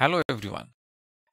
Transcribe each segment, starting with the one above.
Hello everyone.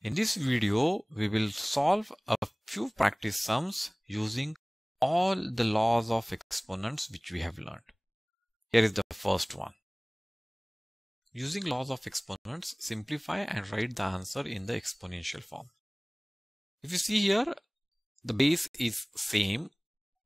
In this video, we will solve a few practice sums using all the laws of exponents which we have learned. Here is the first one. Using laws of exponents, simplify and write the answer in the exponential form. If you see here, the base is same.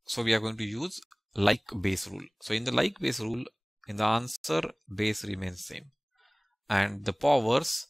So we are going to use like base rule. So in the like base rule, in the answer, base remains same. And the powers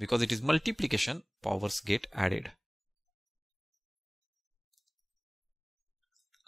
because it is multiplication powers get added.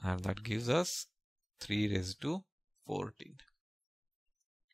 And that gives us 3 raised to 14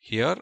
here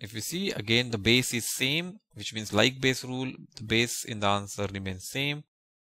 if you see again the base is same which means like base rule the base in the answer remains same.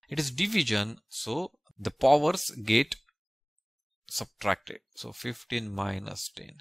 It is division so the powers get subtracted. So 15 minus 10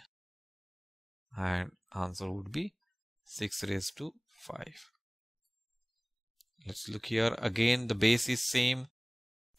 and answer would be 6 raised to 5 let's look here. Again the base is same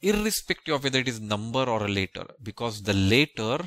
irrespective of whether it is number or a letter because the letter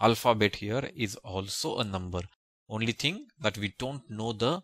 alphabet here is also a number. Only thing that we don't know the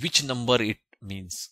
which number it means.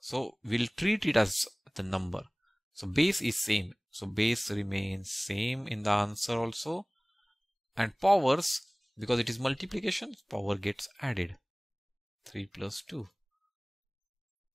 So we'll treat it as the number. So base is same. So base remains same in the answer also. And powers because it is multiplication power gets added. 3 plus 2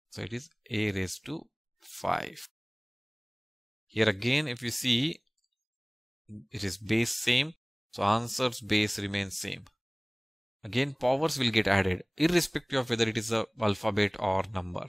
so it is a raised to 5. Here again, if you see, it is base same. So answers base remains same. Again, powers will get added irrespective of whether it is a alphabet or number.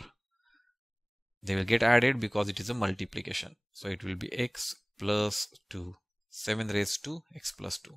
They will get added because it is a multiplication. So it will be x plus 2. 7 raised to x plus 2.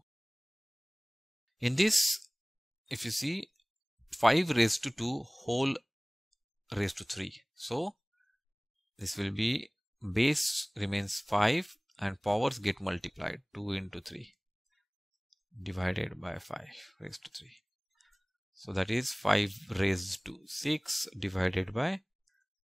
In this, if you see 5 raised to 2 whole raised to 3. So this will be base remains 5 and powers get multiplied 2 into 3 divided by 5 raised to 3. So that is 5 raised to 6 divided by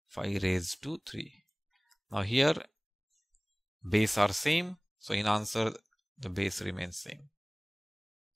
5 raised to 3. Now here base are same. So in answer the base remains same.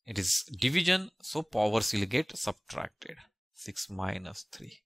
It is division so powers will get subtracted 6 minus 3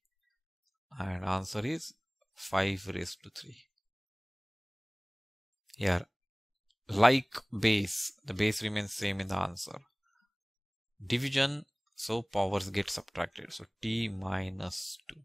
and answer is 5 raised to 3 here like base the base remains same in the answer. Division so powers get subtracted. So t minus 2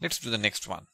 let's do the next one.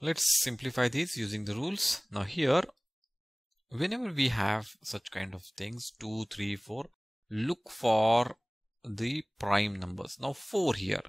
Let's simplify this using the rules. Now here whenever we have such kind of things 2 3 4 look for the prime numbers. Now 4 here.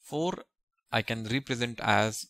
4 I can represent as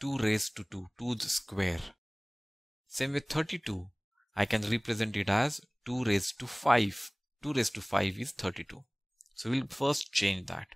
2 raised to 2, 2 square. Same with 32. I can represent it as 2 raised to 5. 2 raised to 5 is 32. So we'll first change that.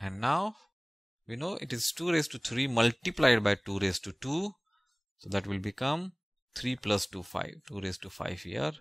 And now we know it is 2 raised to 3 multiplied by 2 raised to 2. So that will become 3 plus 2, 5. 2 raised to 5 here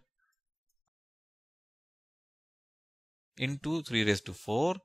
into 3 raised to 4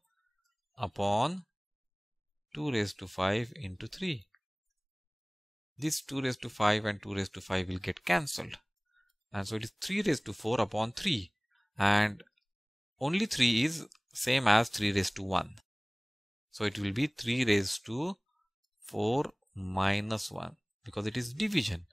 upon 2 raised to 5 into 3. This 2 raised to 5 and 2 raised to 5 will get cancelled. And so it is 3 raised to 4 upon 3. And only 3 is same as 3 raised to 1. So it will be 3 raised to 4 minus 1 because it is division.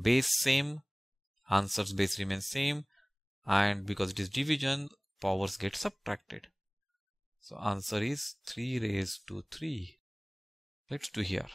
Base same, answers base remains same and because it is division powers get subtracted. So answer is 3 raised to 3. Let's do here.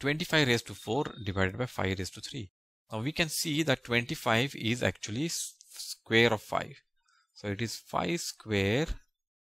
25 raised to 4 divided by 5 raised to 3. Now we can see that 25 is actually square of 5. So it is 5 square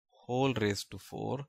whole raised to 4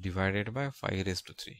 divided by 5 raised to 3.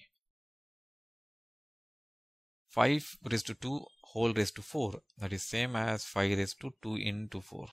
5 raised to 2 whole raised to 4 that is same as 5 raised to 2 into 4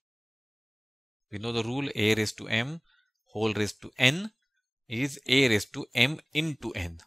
we know the rule a raised to m whole raised to n is a raised to m into n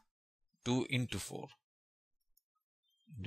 2 into 4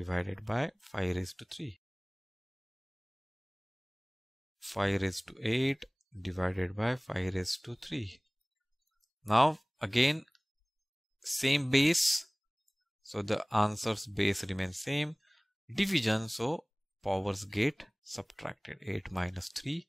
divided by 5 raised to 3 5 raised to 8 divided by 5 raised to 3 now again same base. So the answers base remains same. Division so powers get subtracted 8 minus 3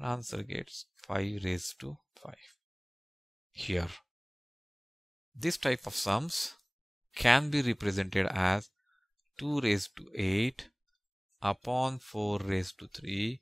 answer gets 5 raised to 5 here. This type of sums can be represented as 2 raised to 8 upon 4 raised to 3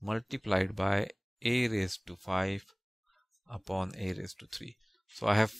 multiplied by a raised to 5 upon a raised to 3 so i have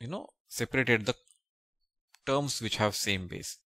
you know separated the terms which have same base.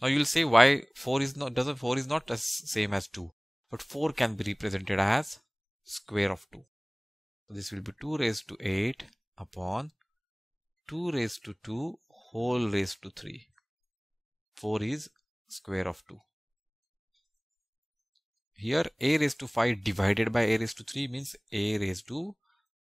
Now you will say why 4 is not doesn't 4 is not as same as 2 but 4 can be represented as square of 2 so this will be 2 raised to 8 upon 2 raised to 2 whole raised to 3 4 is square of 2 here a raised to 5 divided by a raised to 3 means a raised to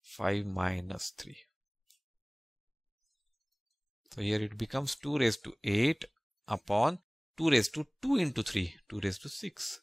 5 minus 3 so here it becomes 2 raised to 8 upon 2 raised to 2 into 3, 2 raised to 6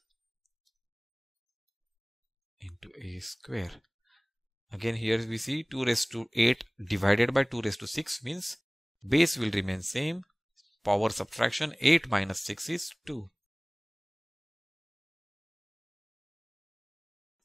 into a square. Again here we see 2 raised to 8 divided by 2 raised to 6 means base will remain same. Power subtraction 8 minus 6 is 2.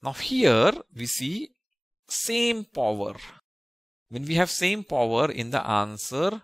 Now here we see same power. When we have same power in the answer,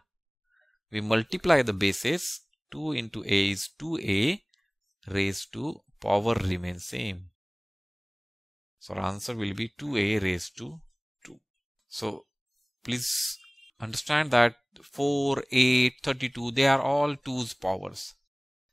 we multiply the bases 2 into a is 2a raised to power remains same. So our answer will be 2a raised to 2. So please understand that 4, 8, 32 they are all 2's powers.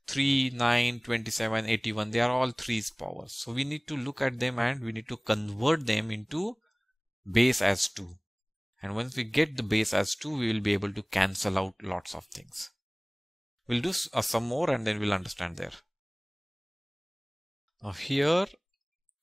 3, 9, 27, 81 they are all 3's powers. So we need to look at them and we need to convert them into base as 2. And once we get the base as 2 we will be able to cancel out lots of things. We'll do uh, some more and then we'll understand there. Now here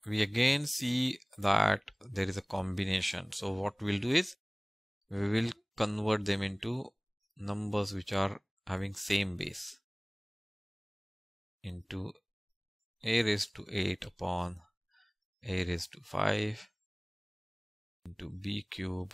we again see that there is a combination. So what we'll do is we will convert them into numbers which are having same base into a raised to 8 upon a raised to 5 into b cube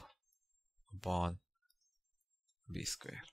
upon b square.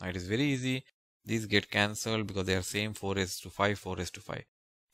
Now it is very easy. These get cancelled because they are same 4 raised to 5, 4 raised to 5.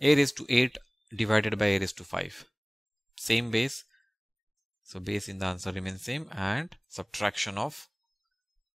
a raised to 8 divided by a raised to 5. Same base. So base in the answer remains same and subtraction of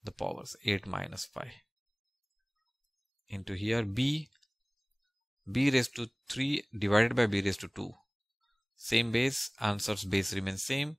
the powers 8 minus 5 into here b. B raised to 3 divided by b raised to 2 same base answers base remains same.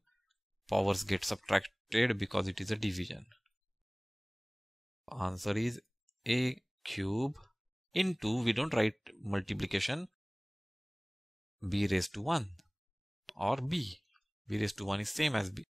Powers get subtracted because it is a division. Answer is a cube into we don't write multiplication b raised to 1 or b. B raised to 1 is same as b.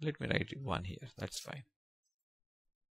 Let me write it 1 here. That's fine.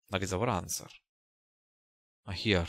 That is our answer. Now here.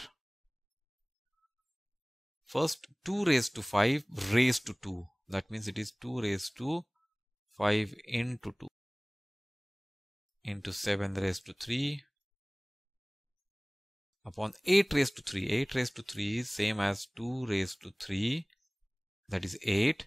First 2 raised to 5 raised to 2 that means it is 2 raised to 5 into 2 into 7 raised to 3 upon 8 raised to 3. 8 raised to 3 is same as 2 raised to 3 that is 8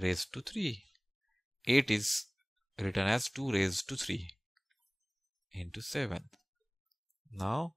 raised to 3. 8 is written as 2 raised to 3 into 7. Now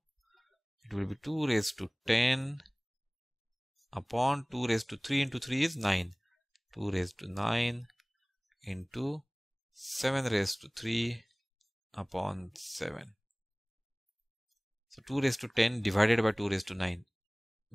it will be 2 raised to 10 upon 2 raised to 3 into 3 is 9. 2 raised to 9 into 7 raised to 3 upon 7. So 2 raised to 10 divided by 2 raised to 9.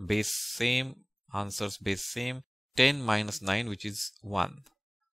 Base same, answers base same. 10 minus 9 which is 1.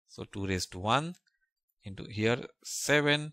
So 2 raised to 1 into here 7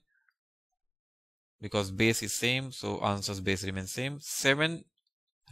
because base is same so answers base remains same. 7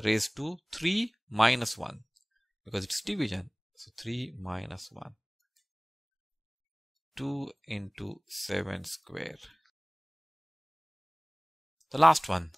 raised to 3 minus 1 because it's division. So 3 minus 1 2 into 7 square. The last one.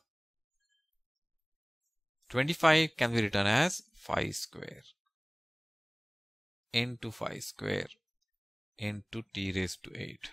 25 can be written as 5 square into 5 square into t raised to 8.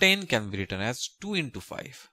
10 can be written as 2 into 5.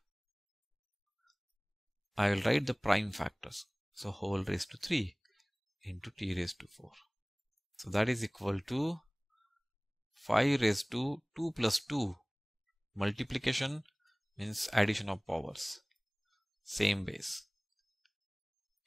I will write the prime factors. So whole raised to 3 into t raised to 4. So that is equal to 5 raised to 2 plus 2. Multiplication means addition of powers same base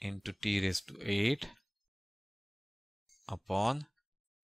into t raised to 8 upon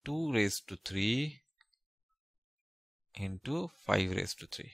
2 raised to 3 into 5 raised to 3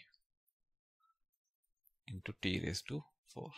into t raised to 4.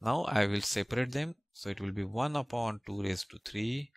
Now I will separate them. So it will be 1 upon 2 raised to 3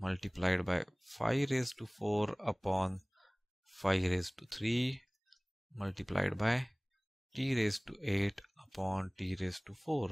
multiplied by 5 raised to 4 upon 5 raised to 3 multiplied by t raised to 8 upon t raised to 4.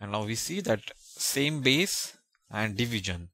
And now we see that same base and division.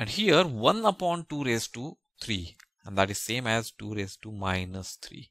And here 1 upon 2 raised to 3 and that is same as 2 raised to minus 3.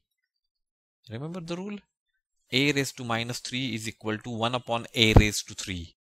Remember the rule? a raised to minus 3 is equal to 1 upon a raised to 3.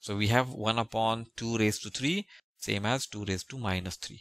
So we have 1 upon 2 raised to 3 same as 2 raised to minus 3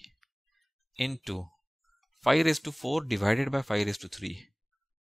into 5 raised to 4 divided by 5 raised to 3.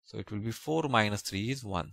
So it will be 4 minus 3 is 1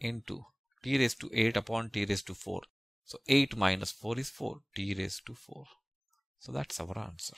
into t raised to 8 upon t raised to 4. So 8 minus 4 is 4 t raised to 4. So that's our answer.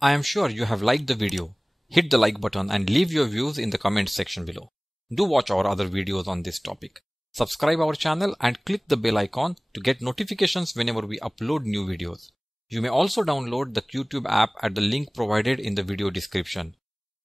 I am sure you have liked the video. Hit the like button and leave your views in the comment section below. Do watch our other videos on this topic. Subscribe our channel and click the bell icon to get notifications whenever we upload new videos. You may also download the QuTube app at the link provided in the video description.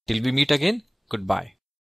Till we meet again, goodbye.